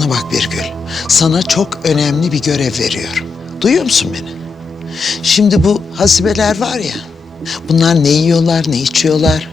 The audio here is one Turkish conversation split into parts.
Bana bak Birgül. Sana çok önemli bir görev veriyorum. Duyuyor musun beni? Şimdi bu hasibeler var ya. Bunlar ne yiyorlar, ne içiyorlar?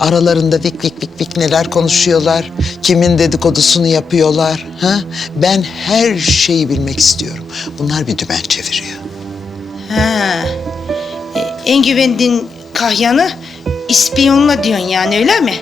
Aralarında vik vik vik vik neler konuşuyorlar? Kimin dedikodusunu yapıyorlar? Ha? Ben her şeyi bilmek istiyorum. Bunlar bir dümen çeviriyor. Ha. E, en güvendiğin kahyanı ispiyonla diyorsun yani öyle mi?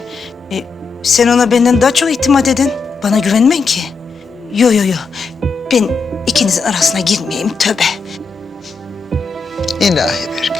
E, sen ona benden daha çok itimat edin. Bana güvenmen ki. Yo yo yo. Ben ikinizin arasına girmeyeyim tövbe. İlahi Birgül.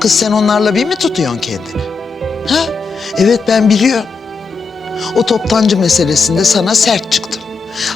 Kız sen onlarla bir mi tutuyorsun kendini? Ha? Evet ben biliyorum. O toptancı meselesinde sana sert çıktım.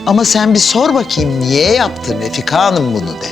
Ama sen bir sor bakayım niye yaptın Refika Hanım bunu de.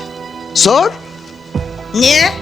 Sor. Ne?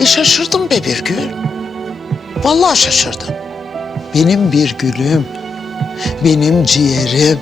E şaşırdım be Birgül. Vallahi şaşırdım. Benim Birgül'üm, benim ciğerim.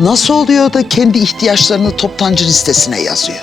Nasıl oluyor da kendi ihtiyaçlarını toptancı listesine yazıyor?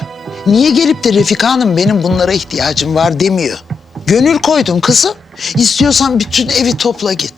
Niye gelip de Refika Hanım benim bunlara ihtiyacım var demiyor? Gönül koydum kızım. İstiyorsan bütün evi topla git.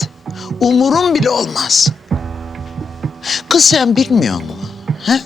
Umurum bile olmaz. Kız sen bilmiyor musun? He?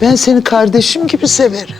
Ben seni kardeşim gibi severim.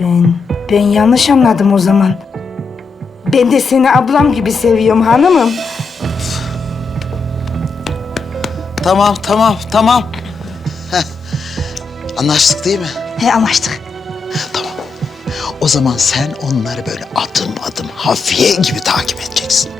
Ben, ben yanlış anladım o zaman. Ben de seni ablam gibi seviyorum hanımım. Tamam, tamam, tamam. Heh. Anlaştık değil mi? He anlaştık. Tamam. O zaman sen onları böyle adım adım hafiye gibi takip edeceksin.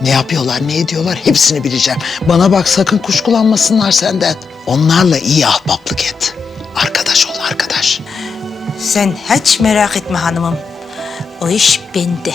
Ne yapıyorlar, ne ediyorlar hepsini bileceğim. Bana bak sakın kuşkulanmasınlar senden. Onlarla iyi ahbaplık et. Arkadaş ol arkadaş. Sen hiç merak etme hanımım. O iş bende.